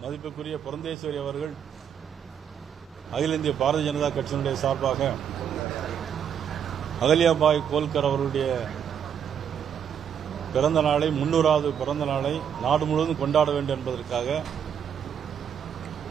மதிப்புக்குரிய புரந்தேஸ்வரி அவர்கள் அகில இந்திய பாரதிய ஜனதா கட்சியினுடைய சார்பாக அகல்யாபாய் கோல்கர் அவருடைய பிறந்த நாளை முன்னூறாவது பிறந்த நாளை நாடு முழுவதும் கொண்டாட வேண்டும் என்பதற்காக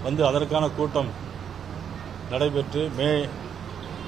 வந்து அதற்கான கூட்டம் நடைபெற்று மே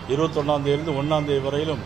இருபத்தொன்னாம் தேதியிலிருந்து தேதி வரையிலும்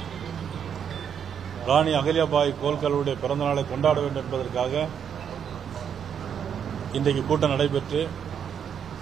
ராணி அகல்யாபாய் கோல்கருடைய பிறந்த நாளை கொண்டாட வேண்டும் என்பதற்காக இன்றைக்கு கூட்டம் நடைபெற்று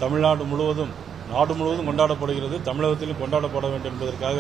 தமிழ்நாடு முழுவதும் நாடு முழுவதும் கொண்டாடப்படுகிறது. தமிழகத்திலும் கொண்டாடப்பட வேண்டும் என்பதற்காக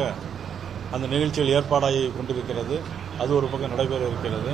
அந்த நிகழ்ச்சியில் ஏற்பாடாகி கொண்டிருக்கிறது. அது ஒரு பக்கம் நடைபெற இருக்கிறது.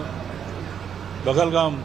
பெகல்காம்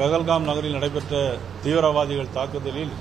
பெகல்காம் நகரில் நடைபெற்ற தீவிரவாதிகள் தாக்குதலில்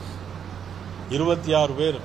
இருபத்தி ஆறு பேர்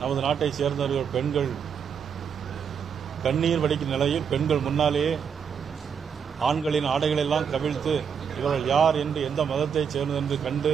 நமது நாட்டை சேர்ந்தவர்கள் பெண்கள் கண்ணீர் வடிக்கும் நிலையில் பெண்கள் முன்னாலேயே ஆண்களின் ஆடைகளெல்லாம் கவிழ்த்து இவர்கள் யார் என்று எந்த மதத்தைச் சேர்ந்தது என்று கண்டு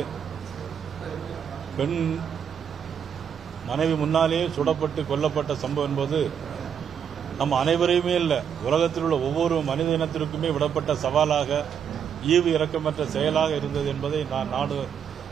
பெண் மனைவி முன்னாலேயே சுடப்பட்டு கொல்லப்பட்ட சம்பவம் என்பது நம் அனைவரையுமே இல்லை உலகத்தில் உள்ள ஒவ்வொரு மனித இனத்திற்குமே விடப்பட்ட சவாலாக ஈவு இறக்கமற்ற செயலாக இருந்தது என்பதை நான் நாடு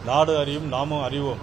நாடு அறியும் நாமும் அறிவோம்.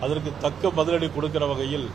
அதற்கு தக்க பதிலடி கொடுக்கிற வகையில்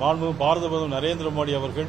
மாண்பு பாரத பிரதமர் நரேந்திர மோடி அவர்கள்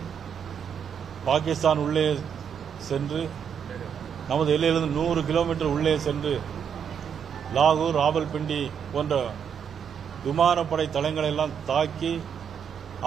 பாகிஸ்தான் உள்ளே சென்று நமது எல்லையிலிருந்து நூறு கிலோமீட்டர் உள்ளே சென்று லாகூர் ராவல்பிண்டி போன்ற விமானப்படை தளங்களை எல்லாம் தாக்கி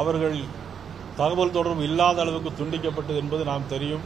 அவர்கள் தகவல் தொடர்பு இல்லாத அளவுக்கு துண்டிக்கப்பட்டது என்பது நாம் தெரியும்.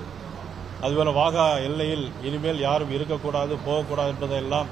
அதுபோல வாகா எல்லையில் இனிமேல் யாரும் இருக்கக்கூடாது போகக்கூடாது என்பதையெல்லாம்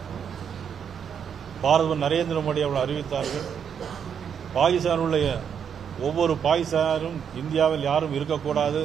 பாரதமர் நரேந்திர மோடி அவர்கள் அறிவித்தார்கள். பாகிஸ்தானுடைய ஒவ்வொரு பாகிஸ்தானும் இந்தியாவில் யாரும் இருக்கக்கூடாது.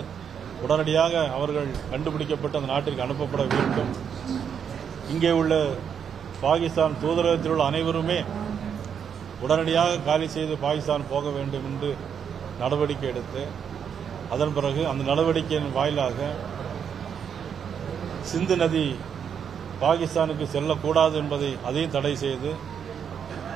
உடனடியாக அவர்கள் கண்டுபிடிக்கப்பட்டு அந்த நாட்டிற்கு அனுப்பப்பட வேண்டும். இங்கே உள்ள பாகிஸ்தான் தூதரகத்தில் உள்ள அனைவருமே உடனடியாக காலி செய்து பாகிஸ்தான் போக வேண்டும் என்று நடவடிக்கை எடுத்து அதன் பிறகு அந்த நடவடிக்கையின் வாயிலாக சிந்து நதி பாகிஸ்தானுக்கு செல்லக்கூடாது என்பதை அதையும் தடை செய்து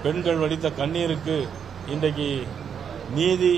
பெண்கள் வடித்த கண்ணீருக்கு இன்றைக்கு நீதி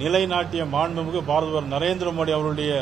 நிலைநாட்டிய மாண்புமிகு பாரதவர் நரேந்திர மோடி அவருடைய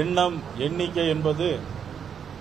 எண்ணம் எண்ணிக்கை என்பது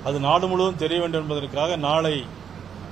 அது நாடு முழுவதும் தெரிய வேண்டும் என்பதற்காக நாளை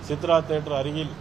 சித்ரா தேட்டர் அருகில்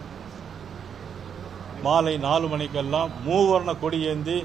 மாலை நாலு மணிக்கெல்லாம் மூவர்ண கொடி ஏந்தி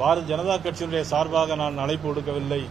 பாரதிய ஜனதா கட்சியினுடைய சார்பாக நான் அழைப்பு விடுக்கவில்லை.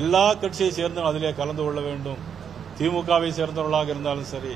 எல்லா கட்சியை சேர்ந்தும் அதிலே கலந்து கொள்ள வேண்டும். திமுகவை சேர்ந்தவர்களாக இருந்தாலும் சரி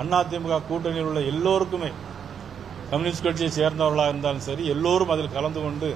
அண்ணா திமுக கூட்டணியில் உள்ள எல்லோருக்குமே கம்யூனிஸ்ட் கட்சியை சேர்ந்தவர்களாக இருந்தாலும் சரி எல்லோரும் அதில் கலந்து கொண்டு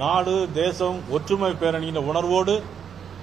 நாடு தேசம் ஒற்றுமை பேரணியின் உணர்வோடு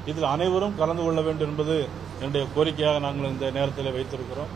இதில் அனைவரும் கலந்து கொள்ள வேண்டும் என்பது என்னுடைய கோரிக்கையாக நாங்கள் இந்த நேரத்தில் வைத்திருக்கிறோம்.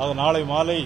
ஆக நாளை மாலை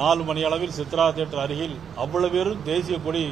நாலு மணி அளவில் சித்ரா தேட்டர் அருகில் அவ்வளவு பேரும் தேசிய கொடி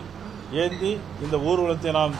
ஏந்தி இந்த ஊர்வலத்தை நாம்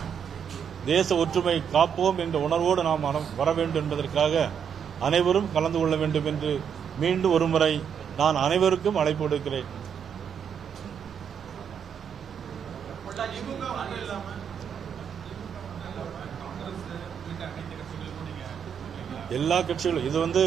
தேச ஒற்றுமை காப்போம் என்ற உணர்வோடு நாம் வர வேண்டும் என்பதற்காக அனைவரும் கலந்து கொள்ள வேண்டும் என்று மீண்டும் ஒருமுறை நான் அனைவருக்கும் அழைப்பு விடுக்கிறேன். எல்லா கட்சிகளும். இது வந்து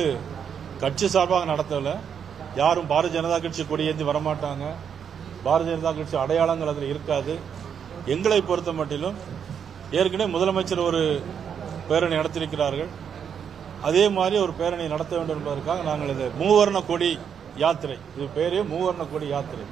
கட்சி சார்பாக நடத்தல. யாரும் பாரதிய ஜனதா கட்சி கொடியேந்தி வரமாட்டாங்க. பாரதிய ஜனதா கட்சி அடையாளங்கள் அதில் இருக்காது. எங்களை பொறுத்த மட்டிலும் ஏற்கனவே முதலமைச்சர் ஒரு பேரணி நடத்தியிருக்கிறார்கள். அதே மாதிரி ஒரு பேரணி நடத்த வேண்டும் என்பதற்காக நாங்கள் இது மூவர்ண கொடி யாத்திரை. இது பேரே மூவர்ண கொடி யாத்திரை.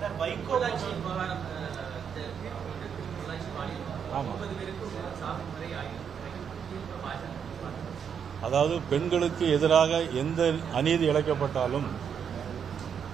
சார் அதாவது பெண்களுக்கு எதிராக எந்த அநீதி இழைக்கப்பட்டாலும்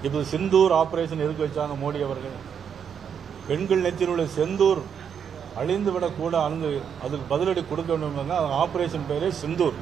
இப்போது சிந்தூர் ஆபரேஷன் எதுக்கு வச்சாங்க மோடி அவர்கள்? பெண்கள் நெத்தியில் உள்ள செந்தூர் அழிந்து விடக்கூட அழிந்து அதுக்கு பதிலடி கொடுக்க வேண்டும் என்ற அந்த ஆபரேஷன் பெயரே சிந்தூர்.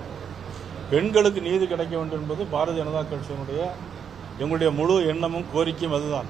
பெண்களுக்கு நீதி கிடைக்க வேண்டும் என்பது பாரதிய ஜனதா கட்சியினுடைய எங்களுடைய முழு எண்ணமும் கோரிக்கையும் அதுதான்.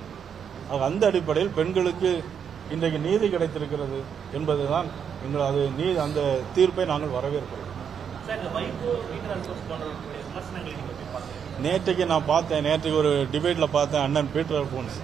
அது அந்த அடிப்படையில் பெண்களுக்கு இன்றைக்கு நீதி கிடைத்திருக்கிறது என்பதுதான் எங்கள் அது நீ அந்த தீர்ப்பை நாங்கள் வரவேற்கிறோம். நேற்றைக்கு நான் பார்த்தேன் நேற்றைக்கு ஒரு டிபேட்ல பார்த்தேன் அண்ணன் பீட்டர் அல்போன்ஸ்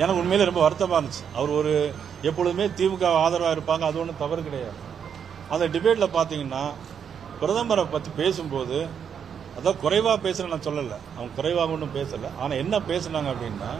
எனக்கு உண்மையிலே ரொம்ப வருத்தமாக இருந்துச்சு. அவர் ஒரு எப்பொழுதுமே திமுக ஆதரவாக இருப்பாங்க அது ஒன்றும் தவறு கிடையாது. அந்த டிபேட்டில் பார்த்தீங்கன்னா பிரதமரை பற்றி பேசும்போது அதான் குறைவாக பேசுகிறேன் நான் சொல்லலை. அவங்க குறைவாக ஒன்றும் பேசலை. ஆனால் என்ன பேசுனாங்க அப்படின்னா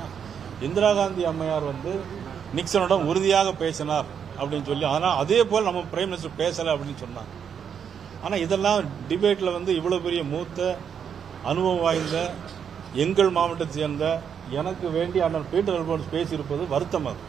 இந்திரா காந்தி அம்மையார் வந்து நிக்சனிடம் உறுதியாக பேசினார் அப்படின்னு சொல்லி ஆனால் அதே போல் நம்ம பிரைம் மினிஸ்டர் பேசலை அப்படின்னு சொன்னாங்க. ஆனால் இதெல்லாம் டிபேட்டில் வந்து இவ்வளோ பெரிய மூத்த அனுபவம் வாய்ந்த எங்கள் மாவட்டத்தை சேர்ந்த எனக்கு வேண்டி அண்ணன் பீட்டர் அல்போன்ஸ் பேசியிருப்பது வருத்தம் அது.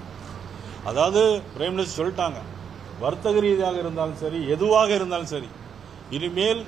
அதாவது பிரைம் மினிஸ்டர் சொல்லிட்டாங்க வர்த்தக ரீதியாக இருந்தாலும் சரி எதுவாக இருந்தாலும் சரி இனிமேல்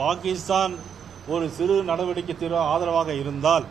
பாகிஸ்தான் ஒரு சிறு நடவடிக்கை தீர ஆதரவாக இருந்தால்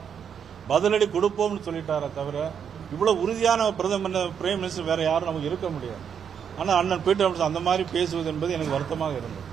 பதிலடி கொடுப்போம்னு சொல்லிட்டாரே தவிர இவ்வளோ உறுதியான பிரதமர் பிரைம் மினிஸ்டர் வேறு யாரும் நமக்கு இருக்க முடியாது. ஆனால் அண்ணன் பீட்டர் அல்போன்ஸ் அந்த மாதிரி பேசுவது என்பது எனக்கு வருத்தமாக இருந்தது.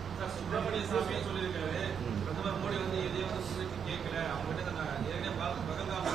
சுப்பிரமணிய சாமி சொல்லியிருக்காரு. பிரதமர் மோடி வந்து எதையும் வந்து சொல்லிட்டு கேட்கல. அவங்ககிட்ட கிட்ட ஏற்கனவே பகல் பகல்காம்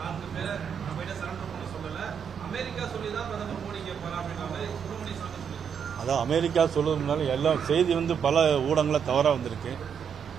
நான்கு பேரை நம்மகிட்ட சரண்டர் பண்ண சொல்லல. அமெரிக்கா சொல்லி தான் பிரதமர் மோடி கேட்பாரா அப்படின்ற சுப்பிரமணிய சாமி அதான் அமெரிக்கா சொல்லுறதுனால முன்னாலே எல்லாம் செய்தி வந்து பல ஊடகங்களில் தவறாக வந்திருக்கு.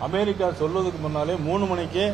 அமெரிக்கா சொல்வதுக்கு முன்னாலே மூணு மணிக்கே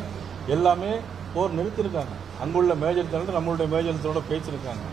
எல்லாமே போர் நிறுத்திருக்காங்க அங்குள்ள மேஜர் தலைவர் நம்மளுடைய மேஜர் தலைவரோட பேசியிருக்காங்க.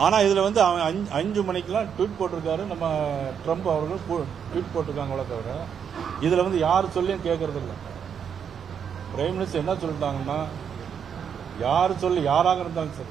ஆனால் இதில் வந்து அவன் அஞ்சு அஞ்சு மணிக்கெலாம் ட்வீட் போட்டிருக்காரு. நம்ம ட்ரம்ப் அவர்கள் போ- ட்வீட் போட்டிருக்காங்களே தவிர இதில் வந்து யார் சொல்லியும் கேட்கறது இல்லை பிரைம் மினிஸ்டர் என்ன சொல்லிட்டாங்கன்னா யார் சொல்லி யாராக இருந்தாலும் சரி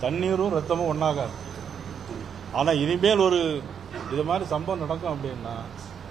தண்ணீரும் ரத்தமும் ஒன்றாகாது ஆனால் இனிமேல் ஒரு இது மாதிரி சம்பவம் நடக்கும் அப்படின்னா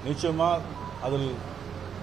நிச்சயமாக அதில்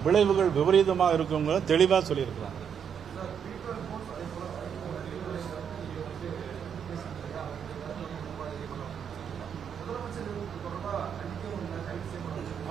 விளைவுகள் விபரீதமாக இருக்குங்கிறத தெளிவாக சொல்லியிருக்கிறாங்க.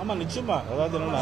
ஆமாம் நிச்சயமா. அதாவது என்னென்னா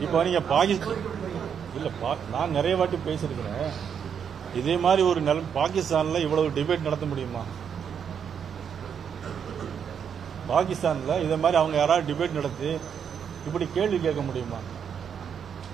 இப்போ நீங்கள் பாகிஸ்தான் இல்லை பா- நான் நிறைய வாட்டி பேசியிருக்கிறேன். இதே மாதிரி ஒரு நிலம் பாகிஸ்தானில் இவ்வளவு டிபேட் நடத்த முடியுமா? பாகிஸ்தானில் இதே மாதிரி அவங்க யாராவது டிபேட் நடத்தி இப்படி கேள்வி கேட்க முடியுமா?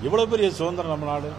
இவ்வளோ பெரிய சுதந்திரம் நம்ம நாடு.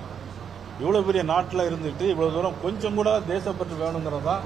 இவ்வளோ பெரிய நாட்டில் இருந்துட்டு இவ்வளோ தூரம் கொஞ்சம் கூட தேசப்பற்று வேணுங்கிறது தான்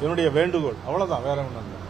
என்னுடைய வேண்டுகோள். அவ்வளோதான் வேற ஒன்றும் இல்லை.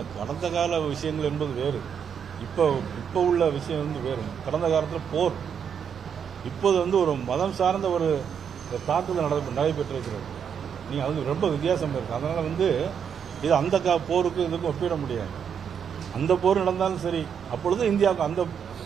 இல்லை கடந்த கால விஷயங்கள் என்பது வேறு. இப்போ இப்போ உள்ள விஷயம் வந்து வேறு. கடந்த காலத்தில் போர். இப்போது வந்து ஒரு மதம் சார்ந்த ஒரு தாக்குதல் நட நடைபெற்றிருக்கிறது. நீங்கள் அது ரொம்ப வித்தியாசம் இருக்குது அதனால் வந்து இது அந்த கா போருக்கும் இதுக்கும் ஒப்பிட முடியாது. அந்த போர் நடந்தாலும் சரி அப்பொழுது இந்தியாவுக்கு அந்த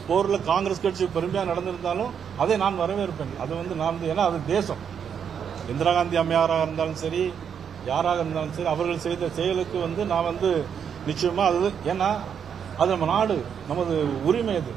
போரில் காங்கிரஸ் கட்சி பெருமையாக நடந்திருந்தாலும் அதை நான் வரவேற்பேன். அது வந்து நான் வந்து ஏன்னா அது தேசம். இந்திரா காந்தி அம்மையாராக இருந்தாலும் சரி யாராக இருந்தாலும் சரி அவர்கள் செய்த செயலுக்கு வந்து நான் வந்து நிச்சயமா அது ஏன்னா அது நம்ம நாடு நமது உரிமை அது.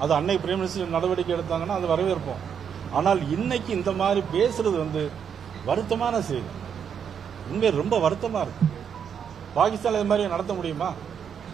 அது அன்னை பிரைம் மினிஸ்டர் நடவடிக்கை எடுத்தாங்கன்னா அது வரவேற்போம். ஆனால் இன்னைக்கு இந்த மாதிரி பேசுறது வந்து வருத்தமான செய்தி. உண்மை ரொம்ப வருத்தமா இருக்கு. பாகிஸ்தான் இது மாதிரி நடத்த முடியுமா?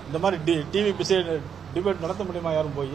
இந்த மாதிரி டி- டிவி டிபேட் நடத்த முடியுமா யாரும் போய்?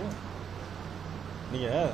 நீங்க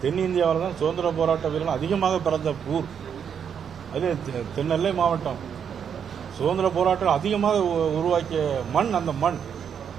தென்னிந்தியாவில் தான் சுதந்திர போராட்ட வீரர்கள் அதிகமாக பிறந்த ஊர். அது தெ- தென்னெல்லை மாவட்டம். சுதந்திர போராட்டம் அதிகமாக உ- உருவாக்கிய மண் அந்த மண்.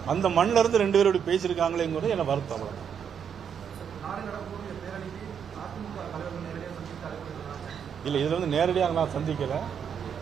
அந்த மண்ணில இருந்து ரெண்டு பேரும் பேசியிருக்காங்களேங்கிறது என்ன வருத்தம் அவ்வளவுதான். இல்ல இதுல வந்து நேரடியாக நான் சந்திக்கிறேன்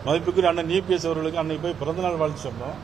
மதிப்புக்குரிய அண்ணன் இபிஎஸ் அவர்களுக்கு அன்னைக்கு போய் பிறந்தநாள் வாழ்த்து சொன்னோம்.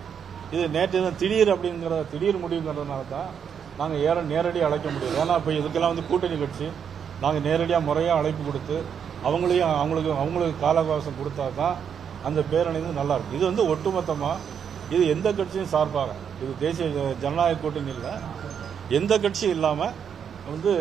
இது நேற்று திடீர் அப்படிங்கிற திடீர் முடிவுங்கிறதுனால தான் நாங்கள் ஏற நேரடியாக அழைக்க முடியும் ஏன்னா இப்போ இதுக்கெல்லாம் வந்து கூட்டணி கட்சி. நாங்கள் நேரடியாக முறையாக அழைப்பு கொடுத்து அவங்களையும் அவங்களுக்கு அவங்களுக்கு கால அவகாசம் கொடுத்தா தான் அந்த பேரணி வந்து நல்லா இருக்கும். இது வந்து ஒட்டுமொத்தமாக இது எந்த கட்சியும் சார்பாக இது தேசிய ஜனநாயக கூட்டணி இல்லை. எந்த கட்சியும் இல்லாமல் வந்து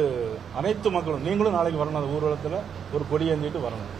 அனைத்து மக்களும் நீங்களும் நாளைக்கு வரணும் அந்த ஊர்வலத்தில் ஒரு கொடி ஏந்திட்டு வரணும்.